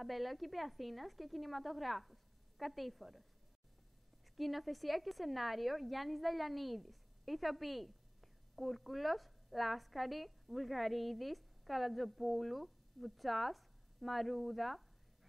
Αμπελόκηπη Αθήνας και κινηματογράφος. Κατήφορος. Σκηνοθεσία και σενάριο Γιάννης Δαλιανίδης. Ηθοποιοί. Κούρκουλος, Λάσκαρη, Βουλγαρίδης, Καλατζοπούλου, Βουτσάς, Μαρούδα,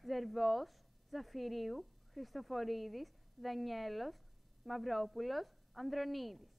Ζερβός, Ζαφυρίου, Χριστοφορίδης, Δανιέλος, Μαυρόπουλος, Ανδρονίδης.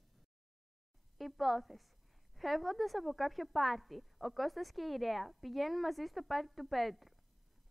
Υπόθεση. Φεύγοντας από κάποιο πάρτι, ο Κώστας και η Ρέα πηγαίνουν μαζί στο πάρτι του Πέτρου.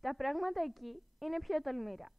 Τα πράγματα εκεί είναι πιο τολμηρά.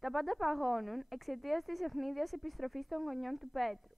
Τα πάντα παγώνουν εξαιτίας της ευνίδιας επιστροφής των γονιών του Πέτρου.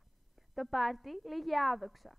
Το πάρτι λύγει άδοξα.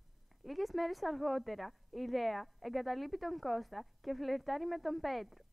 Λίγες μέρες αργότερα, η Ρέα εγκαταλείπει τον Κώστα και φλερτάρει με τον Πέτρο.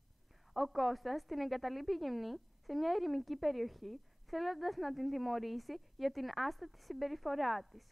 Ο Κώστας την εγκαταλείπει γυμνή σε μια ερημική περιοχή, θέλοντας να την τιμωρήσει για την άστατη συμπεριφορά της.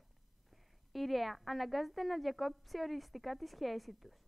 Η Ρέα αναγκάζεται να διακόψει οριστικά τη σχέση τους.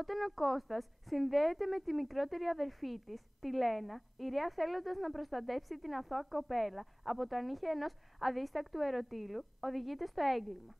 Όταν ο Κώστας συνδέεται με τη μικρότερη αδερφή της, τη Λένα, η Ρέα θέλοντας να προστατεύσει την αθώα κοπέλα από το ανήχε ενός αδίστακτου ερωτήλου, οδηγείται στο έγκλημα.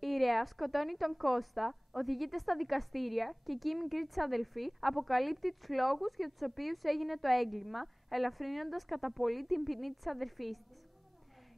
Η Ρέα σκοτώνει τον Κώστα, οδηγείται στα δικαστήρια και εκεί η μικρή της αδελφή αποκαλύπτει τους λόγους για τους οποίους έγινε το έγκλημα, ελαφρύνοντας κατά πολύ την ποινή της αδερφής της.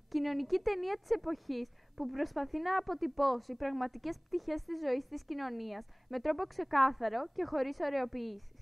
Κοινωνική ταινία της εποχής που προσπαθεί να αποτυπώσει πραγματικές πτυχές της ζωής της κοινωνίας με τρόπο ξεκάθαρο και χωρίς ωρεοποιήσεις.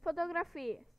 Φωτογραφίες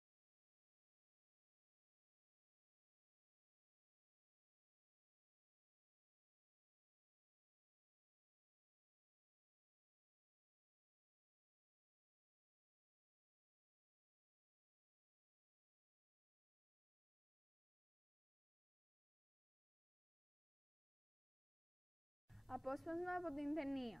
Απόσπασμα από την ταινία.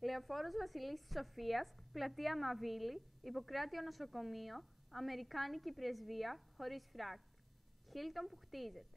Λεωφόρος Βασιλής Σοφίας, πλατεία Μαβίλη, Ιπποκράτιο νοσοκομείο, Αμερικάνικη πρεσβεία, χωρίς φράκτη. Χίλτον που χτίζεται.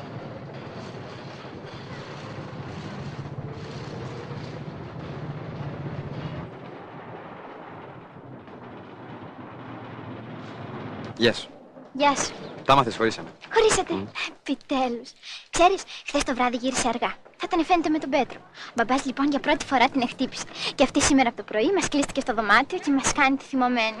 Γεια σου. Γεια σου. Τα μάθες, χωρίσαμε. Χωρίσατε. Επιτέλους. Ξέρεις, χθες το βράδυ γύρισε αργά. Θα ήταν φαίνεται με τον Πέτρο. Ο μπαμπάς λοιπόν για πρώτη φορά την εκτύπησε. Και αυτή σήμερα από το πρωί μας κλείστηκε στο δωμάτιο και μας κάνει τη θυμωμένη.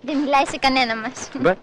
Δεν μιλάει σε κανένα μας. Μπε.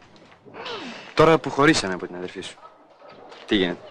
Τώρα που χωρίσαμε από την αδερφή σου. Τι γίνεται;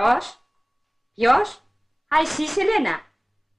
Εμπρός. Ποιος; Α, εσύ είσαι Ελένα.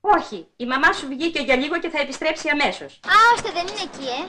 Όχι, η μαμά σου βγήκε για λίγο και θα επιστρέψει αμέσως. Α, ώστε δεν είναι εκεί, ε.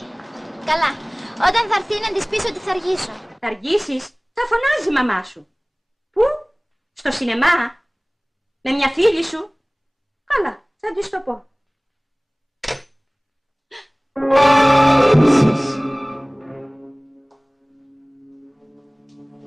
Καλά. Όταν θα έρθει να της πεις ότι θα αργήσω. Θα αργήσεις, θα φωνάζει η μαμά σου. Πού; Στο σινεμά. Με μια φίλη σου. Καλά, θα της το πω.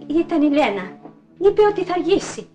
Ήταν η Λένα. Είπε ότι θα αργήσει.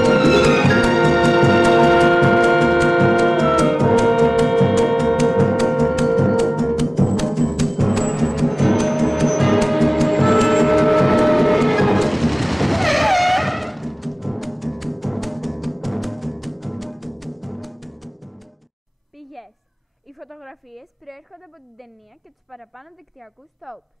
Προέρχονται από την ταινία και τους παραπάνω δικτυακούς τόπους.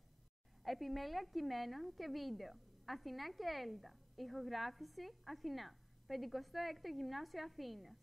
Επιμέλεια κειμένων και βίντεο. Αθηνά και Έλτα. Ηχογράφηση Αθηνά. 56ο Γυμνάσιο Αθήνας.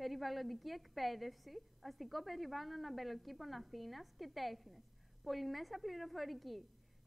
Περιβαλλοντική εκπαίδευση, αστικό περιβάλλον αμπελοκήπων Αθήνας και τέχνες. Πολυμέσα πληροφορική.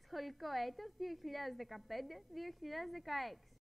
Σχολικό έτος 2015-2016.